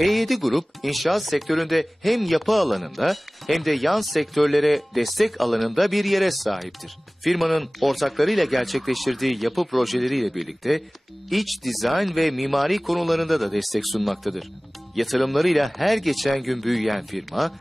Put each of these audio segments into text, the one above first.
E7 Grup inşaat sektöründe hem yapı alanında hem de yan sektörlere destek alanında bir yere sahiptir. Firmanın ortaklarıyla gerçekleştirdiği yapı projeleriyle birlikte iç dizayn ve mimari konularında da destek sunmaktadır. Yatırımlarıyla her geçen gün büyüyen firma,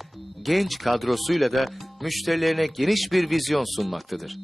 genç kadrosuyla da müşterilerine geniş bir vizyon sunmaktadır.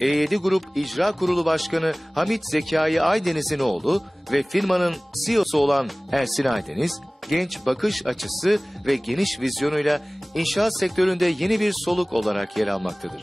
E7 Grup İcra Kurulu Başkanı Hamit Zekai Aydeniz'in oğlu ve firmanın CEO'su olan Ersin Aydeniz, genç bakış açısı ve geniş vizyonuyla inşaat sektöründe yeni bir soluk olarak yer almaktadır.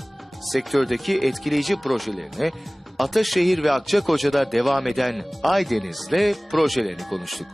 Sektördeki etkileyici projelerine Ataşehir ve Akçakoca'da devam eden Aydeniz'le projelerini konuştuk.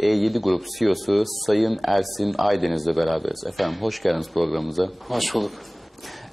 E7 Grup CEO'su Sayın Ersin Aydeniz'le beraberiz. Efendim hoş geldiniz programımıza. Hoş bulduk.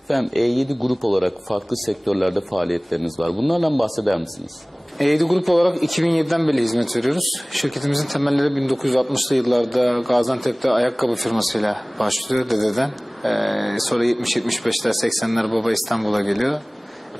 Efendim E7 Grup olarak farklı sektörlerde faaliyetleriniz var. Bunlardan bahseder misiniz? E7 Grup olarak 2007'den beri hizmet veriyoruz. Şirketimizin temelleri 1960'lı yıllarda Gaziantep'te ayakkabı firmasıyla başlıyor dededen. Ee, sonra 70-75'ler 80'ler baba İstanbul'a geliyor.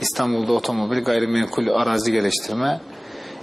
İstanbul'da otomobil, gayrimenkul arazi geliştirme.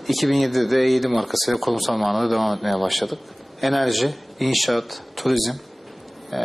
2007'de de E7 markasıyla kurumsal manada devam etmeye başladık. Enerji, inşaat, turizm ee,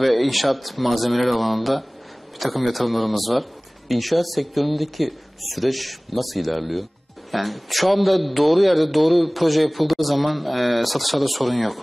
ve inşaat malzemeleri alanında bir takım yatırımlarımız var. İnşaat sektöründeki süreç nasıl ilerliyor? Yani şu anda doğru yerde doğru proje yapıldığı zaman e, satışlarda sorun yok.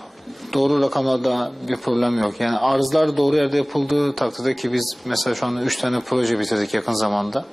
Doğru rakamlarda bir problem yok. Yani arzlar doğru yerde yapıldığı takdirde ki biz mesela şu anda 3 tane proje bitirdik yakın zamanda.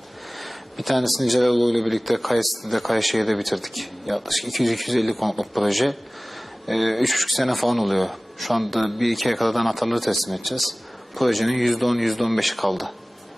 Bir tanesini Celaloğlu ile birlikte Kayısı'da Kayaşehir'de bitirdik. Yaklaşık 200-250 konutluk proje. E, 3,5 sene falan oluyor. Şu anda bir iki ay kadar da anahtarları teslim edeceğiz. Projenin %10-15'i kaldı.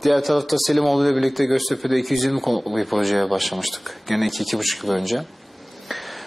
Diğer tarafta Selimoğlu ile birlikte Göztepe'de 220 konutluk bir projeye başlamıştık. Gene 2-2,5 yıl önce.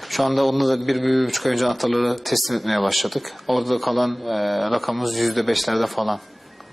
Şu anda onda da bir, bir, bir buçuk ay önce anahtarları teslim etmeye başladık. Orada kalan e, rakamımız %5'lerde falan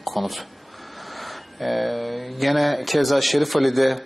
konut. E, gene keza Şerif Ali'de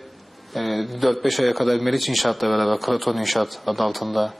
e, 4-5 aya kadar Meriç İnşaat'la beraber Kraton İnşaat adı altında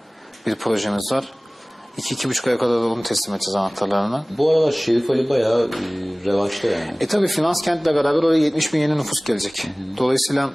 bir projemiz var. 2-2,5 aya kadar da onu teslim edeceğiz anahtarlarını. Bu aralar Şerif Ali bayağı e, revaçta yani. E tabi finans kentle beraber oraya 70 bin yeni nüfus gelecek. Dolayısıyla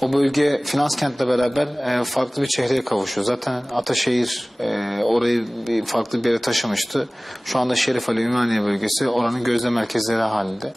o bölge finans kentle beraber e, farklı bir çehreye kavuşuyor. Zaten Ataşehir e, orayı bir farklı bir yere taşımıştı. Şu anda Şerif Ali Ümraniye bölgesi oranın gözde merkezleri halinde.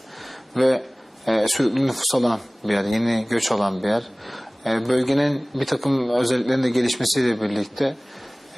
Ve e, sürekli nüfus alan bir yer, yeni göç alan bir yer. E, bölgenin bir takım özelliklerinin de gelişmesiyle birlikte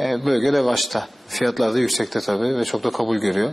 e, bölge revaçta. Fiyatlar da yüksekte tabii ve çok da kabul görüyor.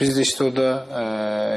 Biz de işte orada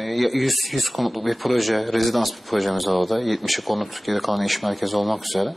e, 100, 100 konutluk bir proje, rezidans bir projemiz var orada. 70'i konut, geri kalan iş merkezi olmak üzere.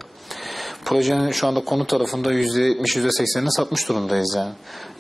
Projenin şu anda konut tarafında %70, %80'ini satmış durumdayız yani.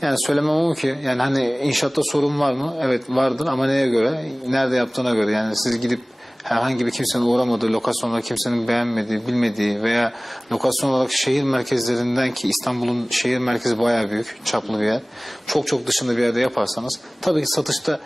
Yani söylemem o ki yani hani inşaatta sorun var mı? Evet vardır ama neye göre? Nerede yaptığına göre. Yani siz gidip herhangi bir kimsenin uğramadığı, lokasyonda kimsenin beğenmediği, bilmediği veya lokasyon olarak şehir merkezlerinden ki İstanbul'un şehir merkezi bayağı büyük, çaplı bir yer. Çok çok dışında bir yerde yaparsanız tabii ki satışta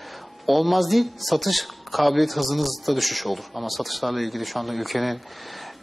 olmaz değil, satış kabiliyet hızınızda düşüş olur. Ama satışlarla ilgili şu anda ülkenin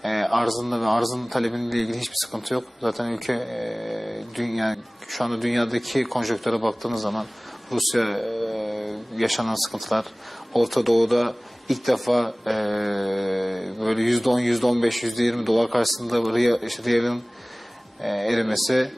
e, arzında ve arzın talebinle ilgili hiçbir sıkıntı yok. Zaten ülke e, dünya şu anda dünyadaki konjonktüre baktığınız zaman Rusya e, yaşanan sıkıntılar, Orta Doğu'da ilk defa e, böyle yüzde on, yüzde on beş, yüzde yirmi dolar karşısında işte riyalin e, erimesi,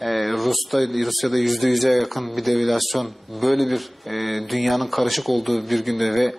e, Rus'ta, Rusya'da yüzde yüze yakın bir devalüasyon, böyle bir e, dünyanın karışık olduğu bir günde ve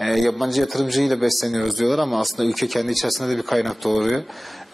e, yabancı yatırımcıyla besleniyoruz diyorlar ama aslında ülke kendi içerisinde de bir kaynak doğuruyor.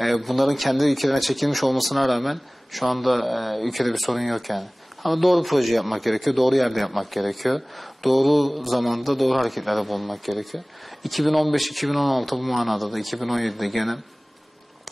E, bunların kendi ülkelerine çekilmiş olmasına rağmen şu anda e, ülkede bir sorun yok yani. Ama doğru proje yapmak gerekiyor, doğru yerde yapmak gerekiyor. Doğru zamanda doğru hareketlerde bulunmak gerekiyor. 2015-2016 bu manada da 2017'de gene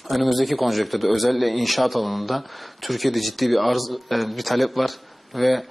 önümüzdeki konjonktürde özellikle inşaat alanında Türkiye'de ciddi bir arz, e, bir talep var ve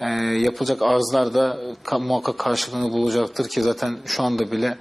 e, yapılacak arzlar da ka- muhakkak karşılığını bulacaktır ki zaten şu anda bile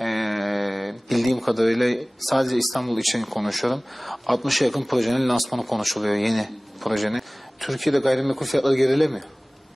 e, bildiğim kadarıyla sadece İstanbul için konuşuyorum. 60'a yakın projenin lansmanı konuşuluyor yeni projenin. Türkiye'de gayrimenkul fiyatları gerilemiyor.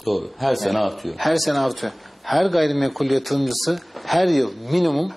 Doğru. Her sene artıyor. Her sene artıyor. Her gayrimenkul yatırımcısı her yıl minimum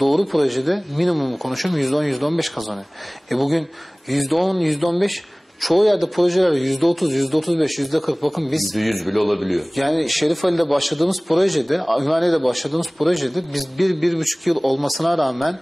doğru projede minimumu konuşuyorum %10 %15 kazanıyor. E bugün %10 %15 çoğu yerde projeler %30 %35 %40 bakın biz %100 bile olabiliyor. yani Şerif Ali'de başladığımız projede, Ümraniye'de başladığımız projede biz bir, bir buçuk yıl olmasına rağmen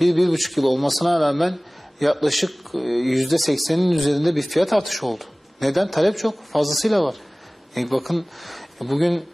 bir, bir buçuk yıl olmasına rağmen yaklaşık e, yüzde seksenin üzerinde bir fiyat artışı oldu. Neden? Talep çok. Fazlasıyla var. E bakın bugün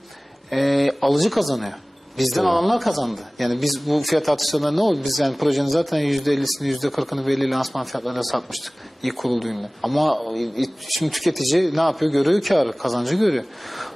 e, alıcı kazanıyor. Bizden alanlar kazandı. Yani biz bu fiyat artışlarında ne oldu? Biz yani projenin zaten %50'sini %40'ını belli lansman fiyatlarına satmıştık ilk kurulduğunda. Ama e, şimdi tüketici ne yapıyor? Görüyor karı, kazancı görüyor.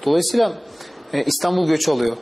Dolayısıyla e, İstanbul göç alıyor.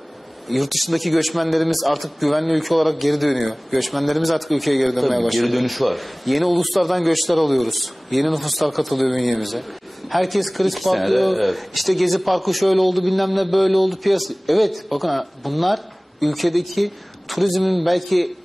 Yurt dışındaki göçmenlerimiz artık güvenli ülke olarak geri dönüyor. Göçmenlerimiz artık ülkeye geri dönmeye Tabii, başladı. geri dönüş var. Yeni uluslardan göçler alıyoruz. Yeni nüfuslar katılıyor bünyemize. Herkes kriz İki senede, patlıyor. evet. İşte Gezi Parkı şöyle oldu bilmem ne böyle oldu piyasa. Evet bakın bunlar ülkedeki turizmin belki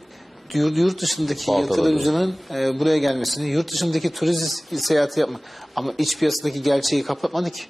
yurt, dışındaki yatırımcının e, buraya gelmesini, yurt dışındaki turizm seyahati yapmak. Ama iç piyasadaki gerçeği kapatmadı ki.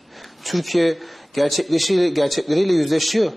Türkiye gerçekleşiyle, gerçekleriyle yüzleşiyor.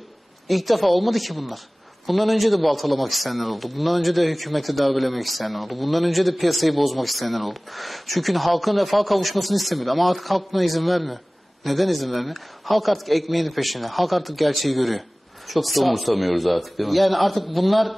İlk defa olmadı ki bunlar. Bundan önce de baltalamak isteyenler oldu. Bundan önce de hükümeti darbelemek isteyenler oldu. Bundan önce de piyasayı bozmak isteyenler oldu. Çünkü halkın refah kavuşmasını istemiyordu. Ama artık halk buna izin vermiyor. Neden izin vermiyor? Halk artık ekmeğini peşinde. Halk artık gerçeği görüyor. Çok da umursamıyoruz artık değil mi? Yani artık bunlar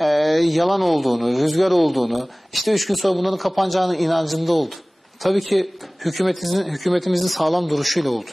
e, yalan olduğunu, rüzgar olduğunu, işte üç gün sonra bunların kapanacağının inancında oldu. Tabii ki hükümetimizin, hükümetimizin sağlam duruşuyla oldu.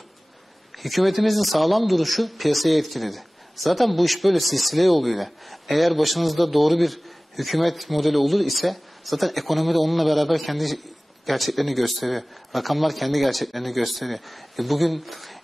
Hükümetimizin sağlam duruşu piyasayı etkiledi. Zaten bu iş böyle silsile yoluyla. Eğer başınızda doğru bir hükümet modeli olur ise zaten ekonomide onunla beraber kendi gerçeklerini gösteriyor. Rakamlar kendi gerçeklerini gösteriyor. E bugün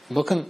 bakın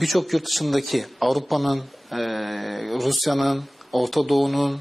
birçok yurt dışındaki Avrupa'nın, e, Rusya'nın, Orta Doğu'nun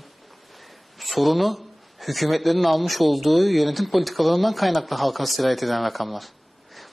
sorunu hükümetlerin almış olduğu yönetim politikalarından kaynaklı halka sirayet eden rakamlar.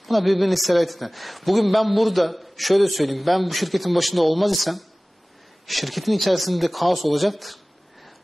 Buna birbirini sirayet eden. Bugün ben burada şöyle söyleyeyim. Ben bu şirketin başında olmaz isem şirketin içerisinde kaos olacaktır.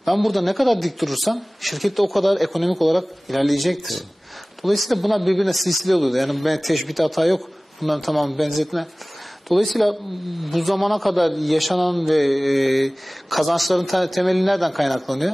Ben burada ne kadar dik durursam şirket de o kadar ekonomik olarak ilerleyecektir. Dolayısıyla buna birbirine silsile oluyor. Yani ben teşbihte hata yok. Bunların tamamı benzetme. Dolayısıyla bu zamana kadar yaşanan ve e, kazançların te- temeli nereden kaynaklanıyor?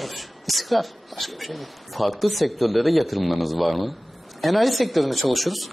Duruş. İstikrar. Başka bir şey değil. Farklı sektörlere yatırımlarınız var mı? Enerji sektöründe çalışıyoruz.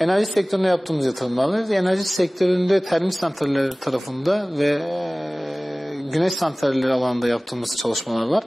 Enerji sektöründe yaptığımız yatırımlar var. Enerji sektöründe termik santraller tarafında ve güneş santralleri alanında yaptığımız çalışmalar var.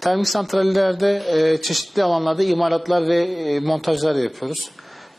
Termik santrallerde çeşitli alanlarda imalatlar ve montajlar yapıyoruz.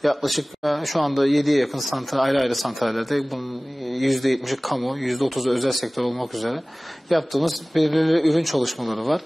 Yaklaşık şu anda 7'ye yakın santral, ayrı ayrı santrallerde bunun %70'i kamu, %30'u özel sektör olmak üzere yaptığımız belirli ürün çalışmaları var.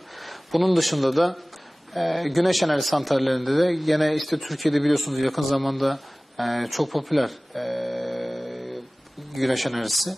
Bunun dışında da ee, güneş enerji santrallerinde de gene işte Türkiye'de biliyorsunuz yakın zamanda e, çok popüler e, güneş enerjisi.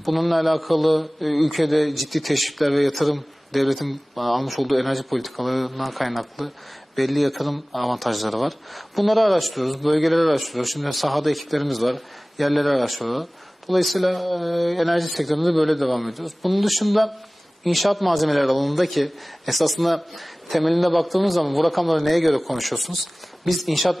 Bununla alakalı e, ülkede ciddi teşvikler ve yatırım devletin almış olduğu enerji politikalarından kaynaklı belli yatırım avantajları var. Bunları araştırıyoruz, bölgeleri araştırıyoruz. Şimdi sahada ekiplerimiz var, yerleri araştırıyorlar. Dolayısıyla e, enerji sektöründe böyle devam ediyoruz. Bunun dışında inşaat malzemeleri alanında ki esasında temelinde baktığımız zaman bu rakamları neye göre konuşuyorsunuz? Biz inşaat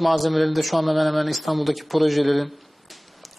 malzemelerinde şu anda hemen hemen İstanbul'daki projelerin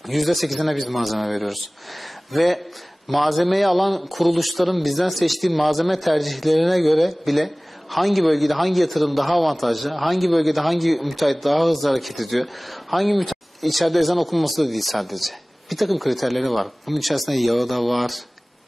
%8'ine biz malzeme veriyoruz. Ve malzemeyi alan kuruluşların bizden seçtiği malzeme tercihlerine göre bile hangi bölgede hangi yatırım daha avantajlı, hangi bölgede hangi müteahhit daha hızlı hareket ediyor, hangi müteahhit içeride ezan okunması da değil sadece. Bir takım kriterleri var. Bunun içerisinde yağı da var,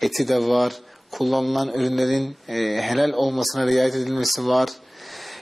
eti de var, kullanılan ürünlerin e, helal olmasına riayet edilmesi var.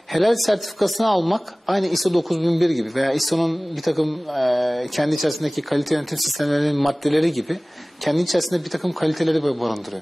Helal sertifikasını almak aynı ISO 9001 gibi veya ISO'nun bir takım e, kendi içerisindeki kalite yönetim sistemlerinin maddeleri gibi kendi içerisinde bir takım kaliteleri barındırıyor.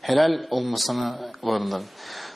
Helal olmasını barındırıyor.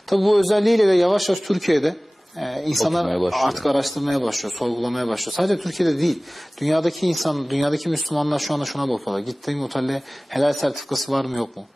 Tabi bu özelliğiyle de yavaş yavaş Türkiye'de e, insanlar artık araştırmaya başlıyor, sorgulamaya başlıyor. Sadece Türkiye'de değil, dünyadaki insan, dünyadaki Müslümanlar şu anda şuna bakıyorlar. Gittiğim otelde helal sertifikası var mı yok mu?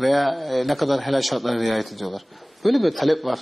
Veya e, ne kadar helal şartlara riayet ediyorlar. Böyle bir talep var.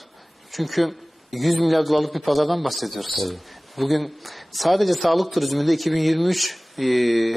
Çünkü 100 milyar dolarlık bir pazardan bahsediyoruz. Bugün sadece sağlık turizminde 2023 e,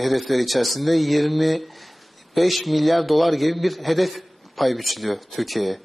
hedefleri içerisinde 25 milyar dolar gibi bir hedef pay biçiliyor Türkiye'ye.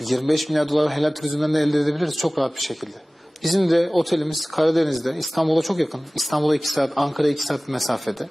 25 milyar dolar helal turizmden de elde edebiliriz çok rahat bir şekilde. Bizim de otelimiz Karadeniz'de, İstanbul'a çok yakın. İstanbul'a 2 saat, Ankara'ya 2 saat mesafede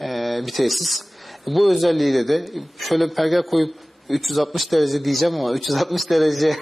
e, bir tesis. Bu özelliğiyle de şöyle pergel koyup 360 derece diyeceğim ama 360 derece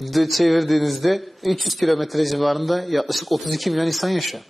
çevirdiğinizde 300 kilometre civarında yaklaşık 32 milyon insan yaşıyor.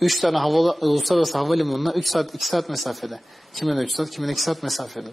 3 tane havalı, uluslararası havalimanına 3 saat 2 saat mesafede. Kimine 3 saat, kimine 2 saat mesafede.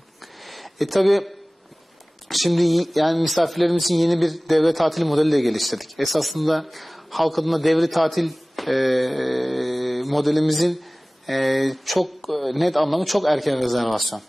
E tabi şimdi yani misafirlerimiz için yeni bir devre tatil modeli de geliştirdik. Esasında halk adına devre tatil e, modelimizin e, çok net anlamı çok erken rezervasyon.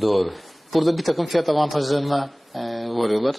Doğru. Burada bir takım fiyat avantajlarına e, varıyorlar.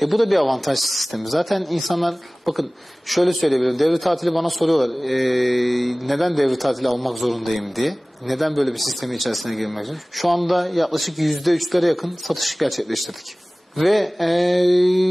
E bu da bir avantaj sistemi. Zaten insanlar bakın şöyle söyleyebilirim. Devri tatili bana soruyorlar. e, neden devri tatili almak zorundayım diye. Neden böyle bir sistemin içerisine girmek zorundayım? Şu anda yaklaşık %3'lere yakın satış gerçekleştirdik. Ve e,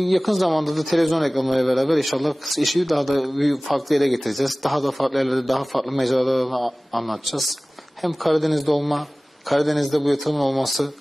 yakın zamanda da televizyon reklamlarıyla beraber inşallah işi daha da farklı yere getireceğiz. Daha da farklı yerlerde, daha farklı mecralarda anlatacağız. Hem Karadeniz'de olma, Karadeniz'de bu yatırımın olması,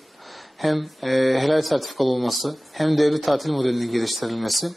hem e, helal sertifikalı olması, hem devlet tatil modelinin geliştirilmesi.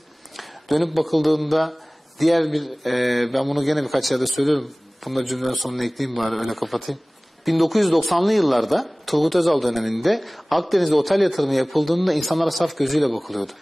Dönüp bakıldığında diğer bir, e, ben bunu gene birkaç yerde söylüyorum. Bunu da cümlenin sonuna ekleyeyim bari öyle kapatayım. 1990'lı yıllarda Turgut Özal döneminde Akdeniz'de otel yatırımı yapıldığında insanlara saf gözüyle bakılıyordu.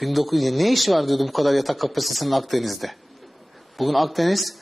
1900 ne işi var diyordu bu kadar yatak kapasitesinin Akdeniz'de. Bugün Akdeniz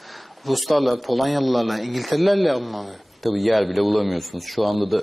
Ruslarla, Polonyalılarla, İngilterelerle alınıyor. Tabii yer bile bulamıyorsunuz. Şu anda da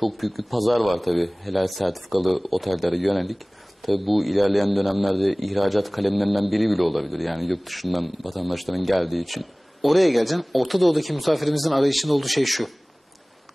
çok büyük bir pazar var tabii helal sertifikalı otellere yönelik. Tabii bu ilerleyen dönemlerde ihracat kalemlerinden biri bile olabilir. Yani yurt dışından vatandaşların geldiği için. Oraya geleceğim. Orta Doğu'daki misafirimizin arayışında olduğu şey şu.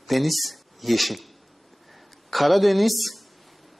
Deniz, yeşil. Karadeniz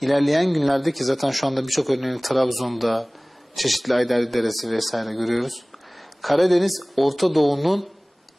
ilerleyen günlerde ki zaten şu anda birçok örneğini Trabzon'da, çeşitli Ayder Deresi vesaire görüyoruz. Karadeniz Orta Doğu'nun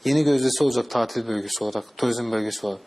yeni gözdesi olacak tatil bölgesi olarak, turizm bölgesi olarak.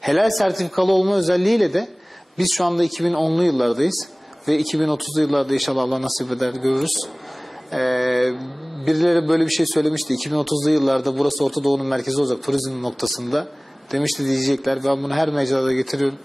Helal sertifikalı olma özelliğiyle de biz şu anda 2010'lu yıllardayız ve 2030'lu yıllarda inşallah Allah nasip eder görürüz. Ee, birileri böyle bir şey söylemişti. 2030'lu yıllarda burası Orta Doğu'nun merkezi olacak turizm noktasında. Demişti diyecekler. Ben bunu her mecrada getiriyorum.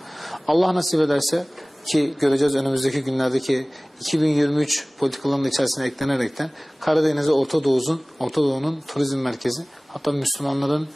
Allah nasip ederse ki göreceğiz önümüzdeki günlerdeki 2023 politikalarının içerisine eklenerekten Karadeniz'e Orta Doğu'nun Orta Doğu'nun turizm merkezi hatta Müslümanların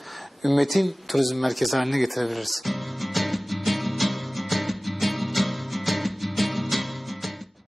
ümmetin turizm merkezi haline getirebiliriz.